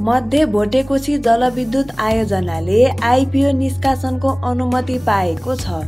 मध्य भोटेकोशी जलविद्युत आयोजनाले आइपिओ निष्कासनको अनुमति पाएको छ।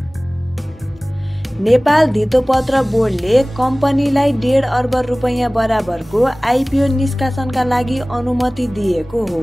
नेपाल धितोपत्र बोर्डले कम्पनीलाई डेढ अर्ब रुपैयाँ बराबरको आइपिओ निष्कासनका लागि अनुमति दिएको हो।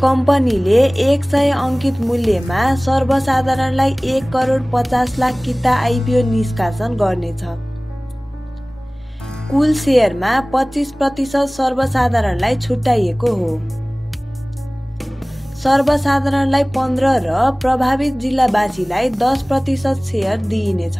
कम्पनीले एक सय अङ्कित मूल्यमा सर्वसाधारणलाई एक करोड पचास लाख किता आइपिओ निष्कासन गर्नेछ। कुल सेयरमा पच्चिस प्रतिशत सर्वसाधारणलाई छुट्याइएको हो। सर्वसाधारणलाई पन्ध्र र प्रभावित जिल्लावासीलाई दस प्रतिशत सेयर दिइनेछ।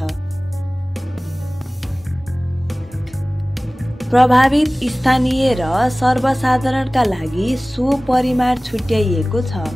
प्रभावित स्थानीय र सर्वसाधारणका लागि सो परिमाण छुट्याइएको छ।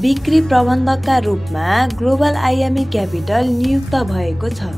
बिक्री प्रबन्धकका रूपमा ग्लोबल आइएमई क्यापिटल नियुक्त भएको छ।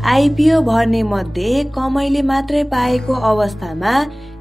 आइपिओ भर्ने मध्ये कमैले मात्रै पाएको अवस्थामा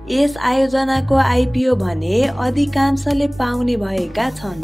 यस आयोजनाको आइपिओ भने अधिकांशले पाउने भएका छन्।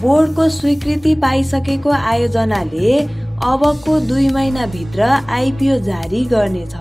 बोर्डको स्वीकृति पाइसकेको आयोजनाले अबको दुई महिनाभित्र आइपिओ जारी गर्नेछ।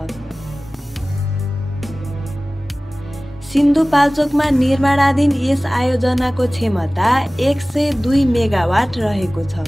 सिन्धुपाल्चोकमा निर्माणाधीन यस आयोजनाको क्षमता एक सय दुई मेगावाट रहेको छ।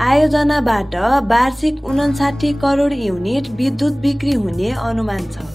आयोजनाबाट वार्षिक उन्साठी करोड युनिट विद्युत बिक्री हुने अनुमान छ।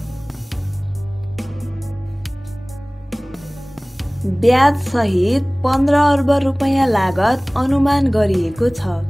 ब्याज सहित पन्ध्र अर्ब रुपियाँ लागत अनुमान गरिएको छ।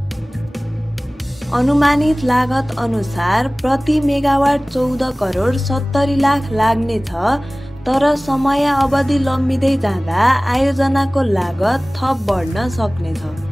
अनुमानित लागत अनुसार प्रति मेगावाट चौध करोड सत्तरी लाख लाग्नेछ तर समय अवधि लम्बिँदै जाँदा आयोजनाको लागत थप बढ्न सक्नेछ।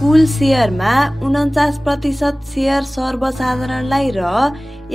कुल सेयरमा उन्चास प्रतिशत सेयर सर्वसाधारणलाई र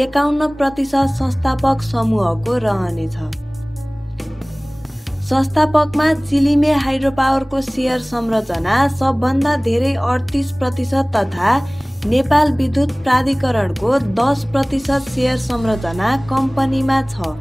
एकाउन्न प्रतिशत संस्थापक समूहको रहनेछ संस्थापकमा चिलिमे हाइड्रोपावरको सेयर संरचना सबभन्दा धेरै अडतिस प्रतिशत तथा नेपाल विद्युत प्राधिकरणको दस प्रतिशत सेयर संरचना कम्पनीमा छ।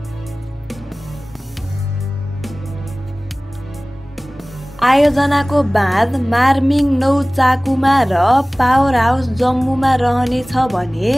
आयोजनाको बाँध मार्मिङ नौ चाकुमा र पावर हाउस जम्मूमा रहनेछ भने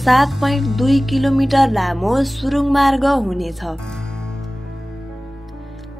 सात पोइन्ट दुई किलोमिटर लामो सुरुङ मार्ग हुनेछ।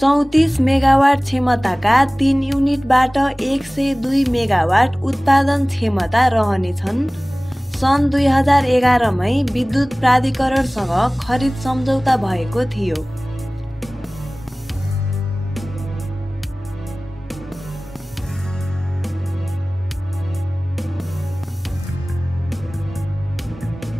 चौतिस मेगावाट क्षमताका तिन युनिटबाट एक सय दुई मेगावाट उत्पादन क्षमता रहनेछन्। सन् दुई हजार एघारमै विद्युत प्राधिकरणसँग खरिद सम्झौता भएको थियो।